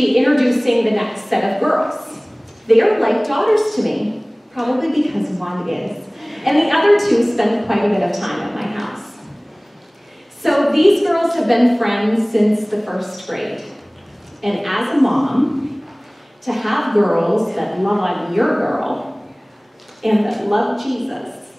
be introducing the next set of girls. They are like daughters to me, probably because one is. And the other two spend quite a bit of time at my house. So these girls have been friends since the first grade. And as a mom, to have girls that love on your girl and that love Jesus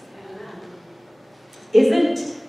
isn't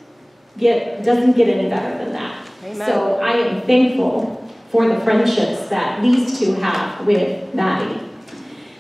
get doesn't get any better than that. Amen. So I am thankful for the friendships that these two have with Mattie.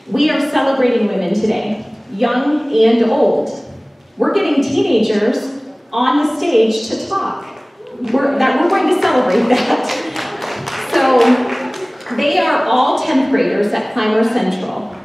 We are celebrating women today, young and old. We're getting teenagers on the stage to talk. We're, that we're going to celebrate that. So they are all 10th graders at Clymer Central.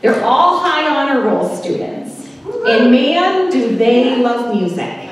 They're all high honor roll students. And man, do they love music.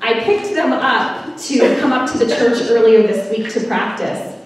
I picked them up to come up to the church earlier this week to practice.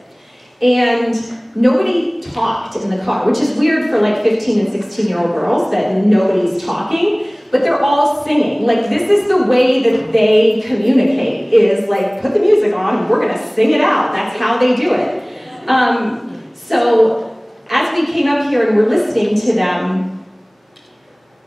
And nobody talked in the car, which is weird for like 15 and 16 year old girls that nobody's talking, but they're all singing. Like this is the way that they communicate is like put the music on we're gonna sing it out. That's how they do it. Um, so as we came up here and we're listening to them,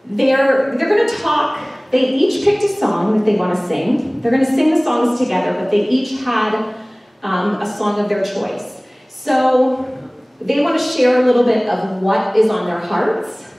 they're, they're gonna talk they each picked a song that they want to sing. They're going to sing the songs together, but they each had um, a song of their choice. So they want to share a little bit of what is on their hearts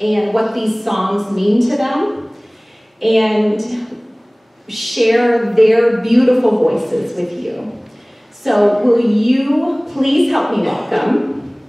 and what these songs mean to them and share their beautiful voices with you. So will you please help me welcome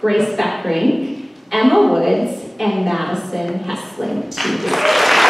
Grace Beckerink, Emma Woods, and Madison Hessling to the stage.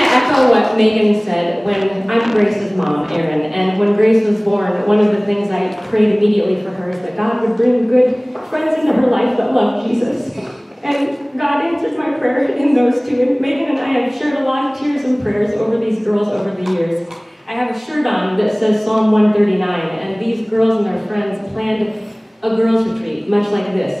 echo what Megan said when I'm Grace's mom, Erin, and when Grace was born, one of the things I prayed immediately for her is that God would bring good friends into her life that love Jesus. And God answered my prayer in those two. And Megan and I have shared a lot of tears and prayers over these girls over the years. I have a shirt on that says Psalm 139, and these girls and their friends planned a girls' retreat, much like this,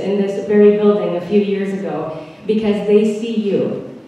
in this very building a few years ago, because they see you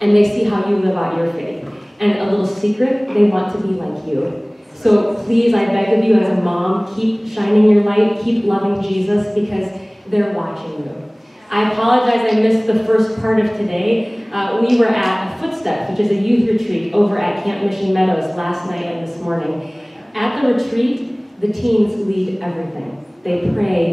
and they see how you live out your faith. And a little secret, they want to be like you. So please, I beg of you as a mom, keep shining your light, keep loving Jesus because they're watching you. I apologize, I missed the first part of today. Uh, we were at Footsteps, which is a youth retreat over at Camp Mission Meadows last night and this morning. At the retreat, the teens lead everything. They pray,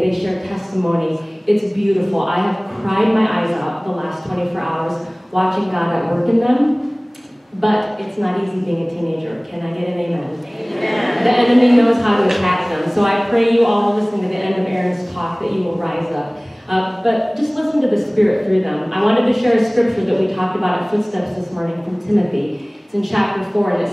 they share testimony. It's beautiful. I have cried my eyes out the last 24 hours watching God at work in them. But it's not easy being a teenager. Can I get an amen? amen? The enemy knows how to attack them. So I pray you all listening to the end of Erin's talk that you will rise up. Uh, but just listen to the Spirit through them. I wanted to share a scripture that we talked about at Footsteps this morning from Timothy. It's in chapter 4, and it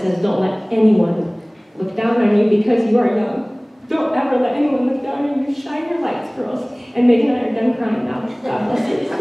says, Don't let anyone look down on you because you are young. Don't ever let anyone look down on you. Shine your lights, girls. And Megan and I are done crying now. God bless you.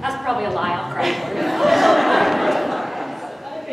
That's probably a lie, I'll cry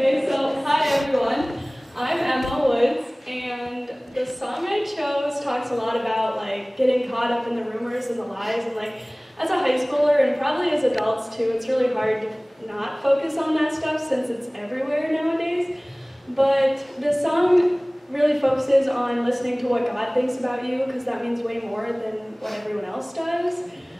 okay, so hi everyone. I'm Emma Woods, and the song I chose talks a lot about like getting caught up in the rumors and the lies, and like as a high schooler and probably as adults too, it's really hard to not focus on that stuff since it's everywhere nowadays. But the song really focuses on listening to what God thinks about you because that means way more than what everyone else does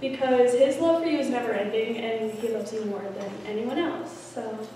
because his love for you is never ending and he loves you more than anyone else. So,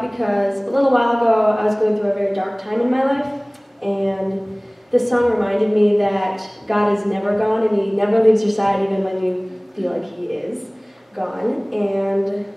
because a little while ago I was going through a very dark time in my life, and this song reminded me that God is never gone and He never leaves your side even when you feel like He is gone. And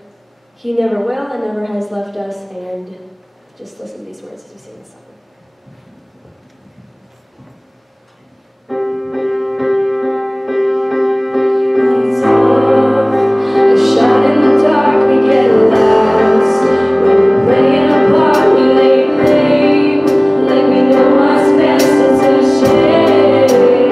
He never will and never has left us, and just listen to these words as we sing the song.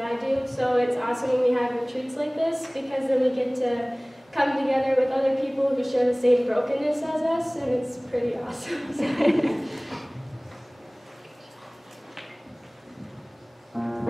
that I do. So it's awesome when we have retreats like this because then we get to come together with other people who share the same brokenness as us, and it's pretty awesome.